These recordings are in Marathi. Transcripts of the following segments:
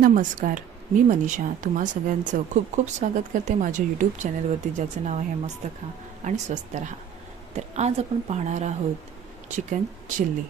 नमस्कार मी मनीषा. तुम्हा सगळ्यांचं खूप खूप स्वागत करते माझ्या यूट्यूब चॅनलवरती ज्याचं नाव आहे मस्त खा आणि स्वस्त रहा. तर आज आपण पाहणार आहोत चिकन चिल्ली.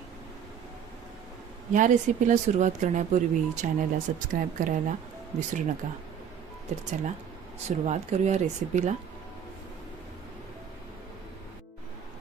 या रेसिपीला सुरुवात करण्यापूर्वी चॅनलला सबस्क्राईब करायला विसरू नका. तर चला सुरुवात करूया रेसिपीला.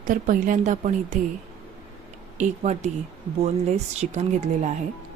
तर पहिल्यांदा आपण इथे एक वाटी बोनलेस चिकन घेतलेलं आहे.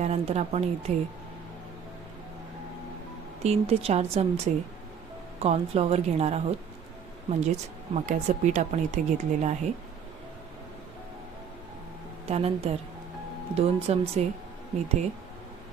त्यानंतर आपण इथे तीन ते चार चमचे कॉर्नफ्लॉवर घेणार आहोत. म्हणजेच मक्याचं पीठ आपण इथे घेतलेलं आहे. त्यानंतर दोन चमचे मी इथे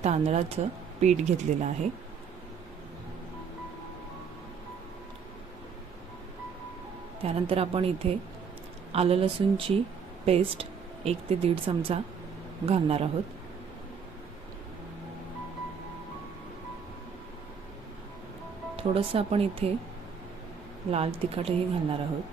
तांदळाचं पीठ घेतलेलं आहे. त्यानंतर आपण इथे आलं लसूणची पेस्ट एक ते दीड चमचा घालणार आहोत. थोडंसं आपण इथे लाल तिखटही घालणार आहोत.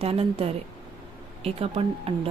त्यानंतर एक आपण अंड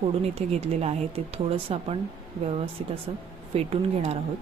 फोडून इथे घेतलेलं आहे ते थोडंसं आपण व्यवस्थित असं फेटून घेणार आहोत.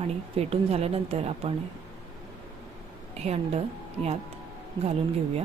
आणि फेटून झाल्यानंतर आपण हे अंड यात घालून घेऊया.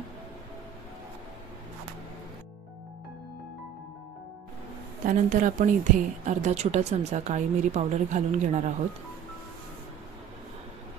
त्यानंतर आपण इथे अर्धा छोटा चमचा काळी मिरी पावडर घालून घेणार आहोत.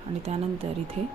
आणि त्यानंतर इथे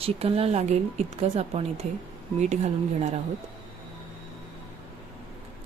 चिकनला लागेल इतकंच आपण इथे मीठ घालून घेणार आहोत.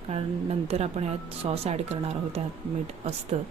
कारण नंतर आपण यात सॉस ॲड करणार आहोत त्यात मीठ असतं.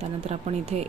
त्यानंतर आपण इथे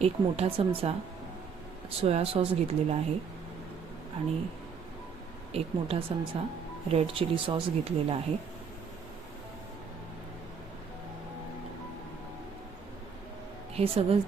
एक मोठा चमचा सोया सॉस घेतलेला आहे. आणि एक मोठा चमचा रेड चिली सॉस घेतलेला आहे. हे सगळं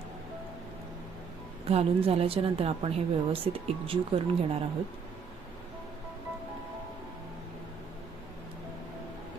घालून झाल्याच्यानंतर आपण हे व्यवस्थित एकजीव करून घेणार आहोत.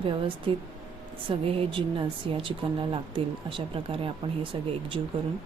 व्यवस्थित सगळे हे जिन्नस या चिकनला लागतील अशा प्रकारे आपण हे सगळे एकजीव करून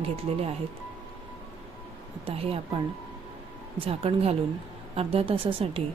घेतलेले आहेत. आता हे आपण झाकण घालून अर्ध्या तासासाठी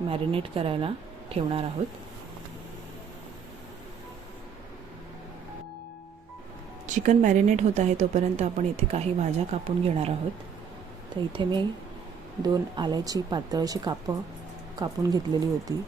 मॅरिनेट करायला ठेवणार आहोत. चिकन मॅरिनेट होत आहे तोपर्यंत आपण इथे काही भाज्या कापून घेणार आहोत. तर इथे मी दोन आल्याची पातळ अशी कापं कापून घेतलेली होती.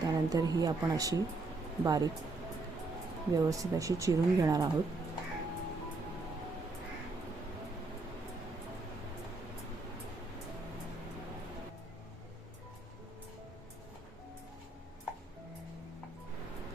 त्यानंतर ही आपण अशी बारीक व्यवस्थित अशी चिरून घेणार आहोत.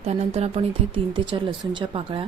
त्यानंतर आपण इथे तीन ते चार लसूणच्या पाकळ्या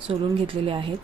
सोलून घेतलेल्या आहेत.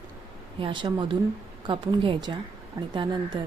ह्या अशा मधून कापून घ्यायच्या आणि त्यानंतर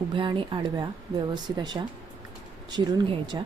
उभ्या आणि आडव्या व्यवस्थित अशा चिरून घ्यायच्या.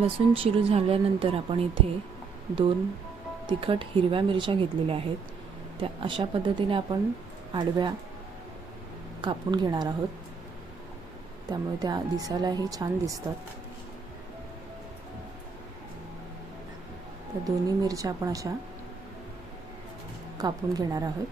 लसूण चिरू झाल्यानंतर आपण इथे दोन तिखट हिरव्या मिरच्या घेतलेल्या आहेत. त्या अशा पद्धतीने आपण आडव्या कापून घेणार आहोत. त्यामुळे त्या दिसायलाही छान दिसतात. त्या दोन्ही मिरच्या आपण अशा कापून घेणार आहोत.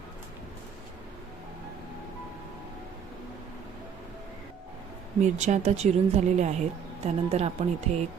मिरच्या आता चिरून झालेल्या आहेत. त्यानंतर आपण इथे एक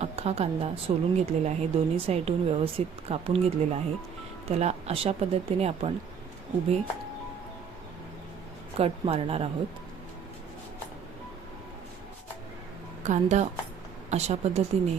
अख्खा कांदा सोलून घेतलेला आहे दोन्ही साईडून व्यवस्थित कापून घेतलेला आहे. त्याला अशा पद्धतीने आपण उभे कट मारणार आहोत. कांदा अशा पद्धतीने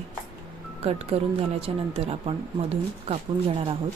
कट करून झाल्याच्यानंतर आपण मधून कापून घेणार आहोत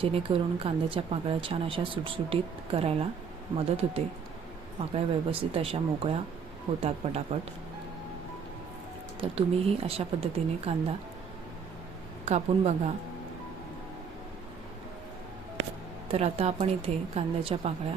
जेणेकरून कांद्याच्या पाकळ्या छान अशा सुटसुटीत करायला मदत होते. पाकळ्या व्यवस्थित अशा मोकळ्या होतात पटापट. तर तुम्हीही अशा पद्धतीने कांदा कापून बघा. तर आता आपण इथे कांद्याच्या पाकळ्या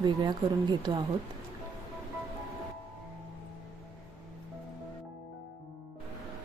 वेगळ्या करून घेतो आहोत.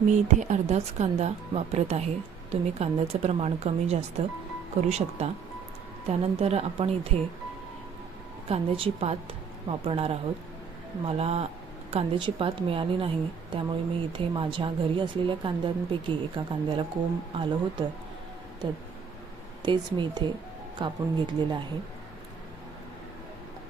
मी इथे अर्धाच कांदा वापरत आहे. तुम्ही कांद्याचं प्रमाण कमी जास्त करू शकता. त्यानंतर आपण इथे कांद्याची पात वापरणार आहोत. मला कांद्याची पात मिळाली नाही. त्यामुळे मी इथे माझ्या घरी असलेल्या कांद्यांपैकी एका कांद्याला कोंब आलं होतं. तर तेच मी इथे कापून घेतलेलं आहे.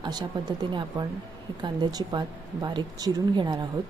अशा पद्धतीने आपण ही कांद्याची पात बारीक चिरून घेणार आहोत.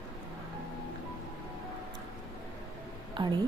आणि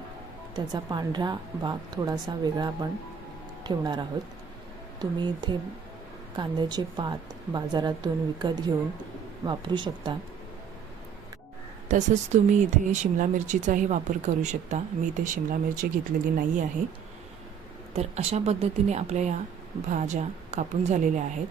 त्याचा पांढरा भाग थोडासा वेगळा आपण ठेवणार आहोत. तुम्ही इथे कांद्याची पात बाजारातून विकत घेऊन वापरू शकता. तसंच तुम्ही इथे शिमला मिरचीचाही वापर करू शकता. मी इथे शिमला मिरची घेतलेली नाही आहे. तर अशा पद्धतीने आपल्या या भाज्या कापून झालेल्या आहेत.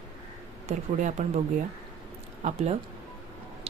तर पुढे आपण बघूया. आपलं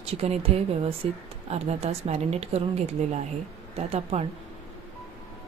चिकन इथे व्यवस्थित अर्धा तास मॅरिनेट करून घेतलेलं आहे. त्यात आपण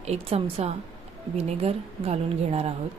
एक चमचा विनेगर घालून घेणार आहोत.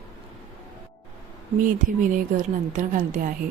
मी इथे विनेगर नंतर घालते आहे.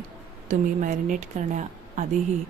तुम्ही मॅरिनेट करण्याआधीही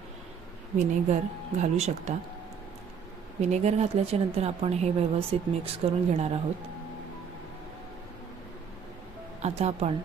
विनेगर घालू शकता. विनेगर घातल्याच्या नंतर आपण हे व्यवस्थित मिक्स करून घेणार आहोत. आता आपण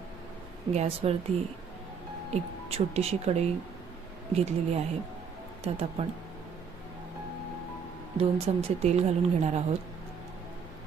गॅसवरती एक छोटीशी कढई घेतलेली आहे. त्यात आपण दोन चमचे तेल घालून घेणार आहोत.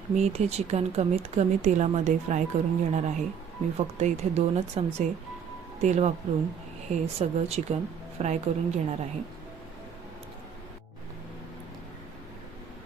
मी इथे चिकन कमीत कमी तेलामध्ये फ्राय करून घेणार आहे. मी फक्त इथे दोनच चमचे तेल वापरून हे सगळं चिकन फ्राय करून घेणार आहे.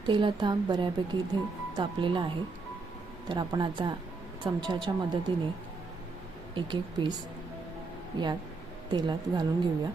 तेल आता बऱ्यापैकी इथे तापलेलं आहे. तर आपण आता चमच्याच्या मदतीने एक एक पीस यात तेलात घालून घेऊया.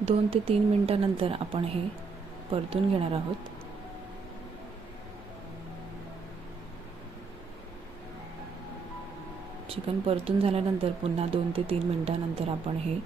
दोन ते तीन मिनटानंतर आपण हे परतून घेणार आहोत. चिकन परतून झाल्यानंतर पुन्हा दोन ते तीन मिनटानंतर आपण हे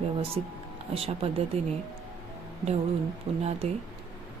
व्यवस्थित अशा पद्धतीने ढवळून पुन्हा ते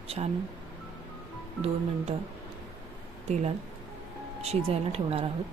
छान दोन मिनटं तेलात शिजायला ठेवणार आहोत.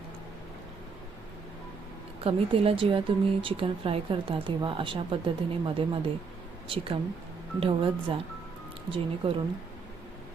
कमी तेलात जेव्हा तुम्ही चिकन फ्राय करता तेव्हा अशा पद्धतीने मध्ये मध्ये चिकन ढवळत जा जेणेकरून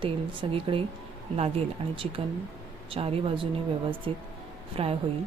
तेल सगळीकडे लागेल आणि चिकन चारी बाजूने व्यवस्थित फ्राय होईल.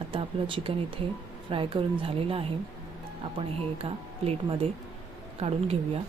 आता आपलं चिकन इथे फ्राय करून झालेलं आहे. आपण हे एका प्लेटमध्ये काढून घेऊया.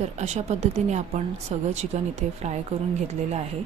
तर अशा पद्धतीने आपण सगळं चिकन इथे फ्राय करून घेतलेलं आहे.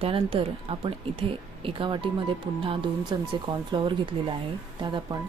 त्यानंतर आपण इथे एका वाटीमध्ये पुन्हा दोन चमचे कॉर्नफ्लॉवर घेतलेलं आहे. त्यात आपण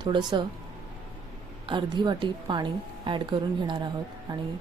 थोडंसं अर्धी वाटी पाणी ॲड करून घेणार आहोत आणि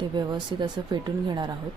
ते व्यवस्थित असं फेटून घेणार आहोत.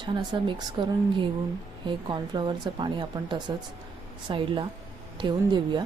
छान असं मिक्स करून घेऊन हे कॉर्नफ्लॉवरचं पाणी आपण तसंच साईडला ठेवून देऊया.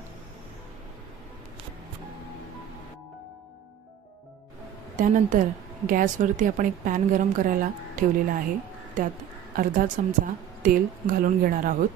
त्यानंतर गॅसवरती आपण एक पॅन गरम करायला ठेवलेला आहे. त्यात अर्धा चमचा तेल घालून घेणार आहोत.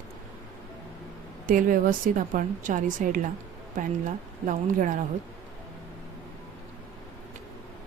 तेल व्यवस्थित आपण चारी साईडला पॅनला लावून घेणार आहोत.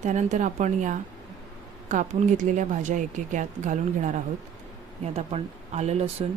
त्यानंतर आपण या कापून घेतलेल्या भाज्या एक एक यात घालून घेणार आहोत. यात आपण आलं लसूण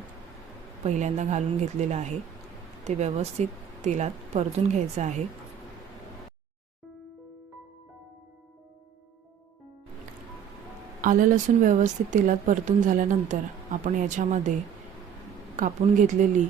पहिल्यांदा घालून घेतलेलं आहे. ते व्यवस्थित तेलात परतून घ्यायचं आहे. आलं लसूण व्यवस्थित तेलात परतून झाल्यानंतर आपण याच्यामध्ये कापून घेतलेली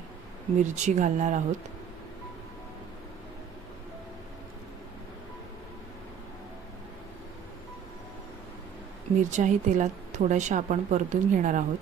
मिरची घालणार आहोत. मिरच्याही तेलात थोड्याशा आपण परतून घेणार आहोत.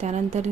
त्यानंतर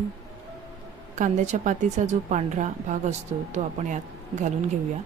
कांद्याच्या पातीचा जो पांढरा भाग असतो तो आपण यात घालून घेऊया.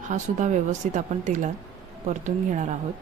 हा सुद्धा व्यवस्थित आपण तेलात परतून घेणार आहोत.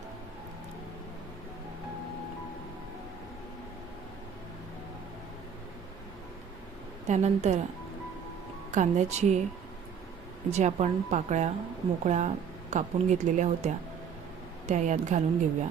त्यानंतर कांद्याची जे आपण पाकळ्या मोकळ्या कापून घेतलेल्या होत्या त्या यात घालून घेऊया.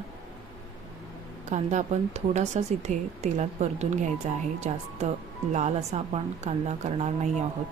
कांदा आपण थोडासाच इथे तेलात परतून घ्यायचा आहे. जास्त लाल असा आपण कांदा करणार नाही आहोत.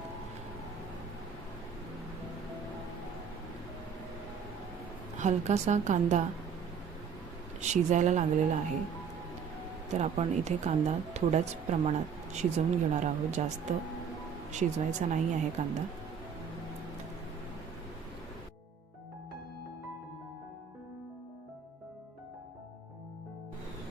हलकासा कांदा शिजायला लागलेला आहे. तर आपण इथे कांदा थोड्याच प्रमाणात शिजवून घेणार आहोत. जास्त शिजवायचा नाही आहे कांदा.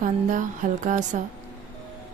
कांदा हलका असा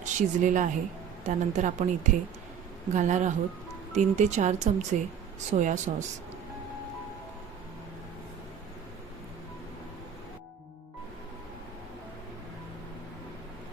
शिजलेला आहे. त्यानंतर आपण इथे घालणार आहोत तीन ते चार चमचे सोया सॉस.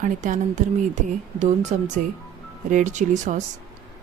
आणि त्यानंतर मी इथे दोन चमचे रेड चिली सॉस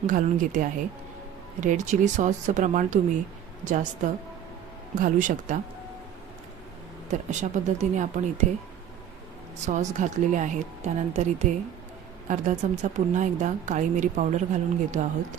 घालून घेते आहे. रेड चिली सॉसचं प्रमाण तुम्ही जास्त घालू शकता. तर अशा पद्धतीने आपण इथे सॉस घातलेले आहेत. त्यानंतर इथे अर्धा चमचा पुन्हा एकदा काळी मिरी पावडर घालून घेतो आहोत.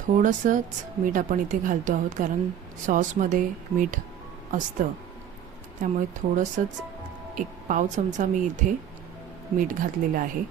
थोडंसंच मीठ आपण इथे घालतो आहोत कारण सॉसमध्ये मीठ असतं. त्यामुळे थोडंसंच एक पाव चमचा मी इथे मीठ घातलेलं आहे.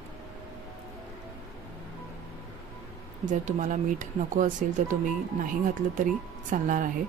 जर तुम्हाला मीठ नको असेल तर तुम्ही नाही घातलं तरी चालणार आहे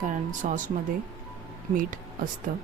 कारण सॉसमध्ये मीठ असतं.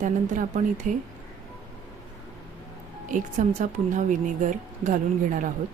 त्यानंतर आपण इथे एक चमचा पुन्हा विनेगर घालून घेणार आहोत.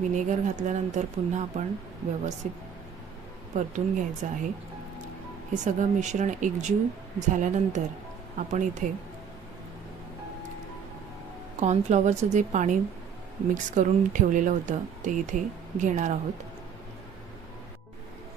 विनेगर घातल्यानंतर पुन्हा आपण व्यवस्थित परतून घ्यायचं आहे. हे सगळं मिश्रण एकजीव झाल्यानंतर आपण इथे कॉर्नफ्लॉवरचं जे पाणी मिक्स करून ठेवलेलं होतं ते इथे घेणार आहोत.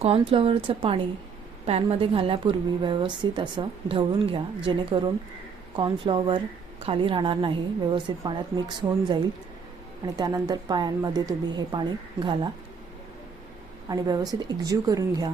कॉर्नफ्लॉवरचं पाणी पॅनमध्ये घालण्यापूर्वी व्यवस्थित असं ढवळून घ्या जेणेकरून कॉर्नफ्लॉवर खाली राहणार नाही व्यवस्थित पाण्यात मिक्स होऊन जाईल. आणि त्यानंतर पायांमध्ये तुम्ही हे पाणी घाला. आणि व्यवस्थित एकजीव करून घ्या.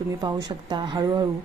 तुम्ही पाहू शकता हळूहळू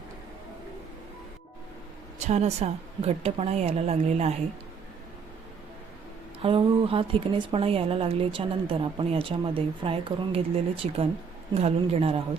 छान असा घट्टपणा यायला लागलेला आहे. हळूहळू हा थिकनेसपणा यायला लागल्याच्या नंतर आपण याच्यामध्ये फ्राय करून घेतलेले चिकन घालून घेणार आहोत.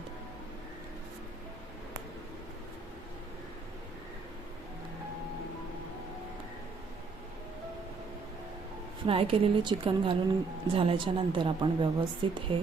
फ्राय केलेले चिकन घालून झाल्याच्यानंतर आपण व्यवस्थित हे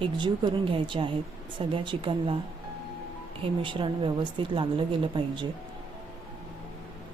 एकजीव करून घ्यायचे आहेत. सगळ्या चिकनला हे मिश्रण व्यवस्थित लागलं गेलं पाहिजे.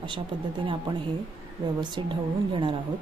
अशा पद्धतीने आपण हे व्यवस्थित ढवळून घेणार आहोत.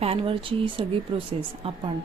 पॅनवरची ही सगळी प्रोसेस आपण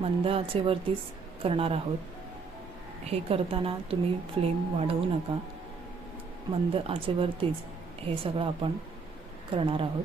मंद आचेवरतीच करणार आहोत. हे करताना तुम्ही फ्लेम वाढवू नका. मंद आचेवरतीच हे सगळं आपण करणार आहोत.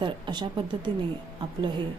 तर अशा पद्धतीने आपलं हे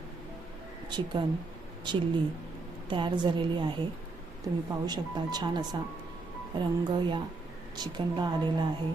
चिकन चिल्ली तयार झालेली आहे. तुम्ही पाहू शकता छान असा रंग या चिकनला आलेला आहे.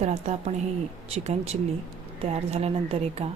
तर आता आपण ही चिकन चिल्ली तयार झाल्यानंतर एका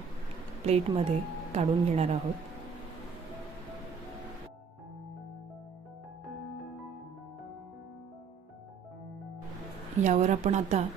प्लेटमध्ये काढून घेणार आहोत. यावर आपण आता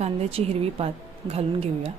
कांद्याची हिरवी पात घालून घेऊया.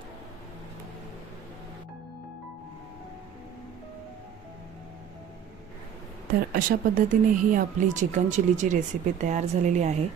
तर अशा पद्धतीने ही आपली चिकन चिलीची रेसिपी तयार झालेली आहे.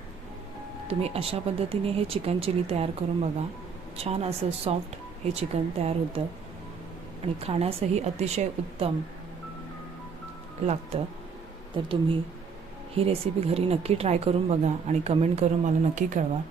तुम्ही अशा पद्धतीने हे चिकन चिली तयार करून बघा. छान असं सॉफ्ट हे चिकन तयार होतं. आणि खाण्यासही अतिशय उत्तम लागतं. तर तुम्ही ही रेसिपी घरी नक्की ट्राय करून बघा आणि कमेंट करून मला नक्की कळवा.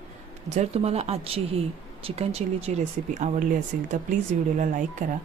जर तुम्हाला आजची ही चिकन चिलीची रेसिपी आवडली असेल तर प्लीज व्हिडिओला लाईक करा.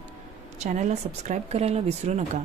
चॅनलला सबस्क्राईब करायला विसरू नका.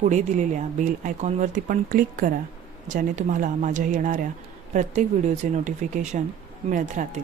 पुढे दिलेल्या बेल आयकॉनवरती पण क्लिक करा ज्याने तुम्हाला माझ्या येणाऱ्या प्रत्येक व्हिडिओचे नोटिफिकेशन मिळत राहतील.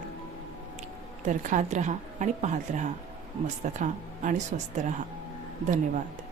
तर खात रहा आणि पाहत रहा. मस्त खा आणि स्वस्त रहा. धन्यवाद.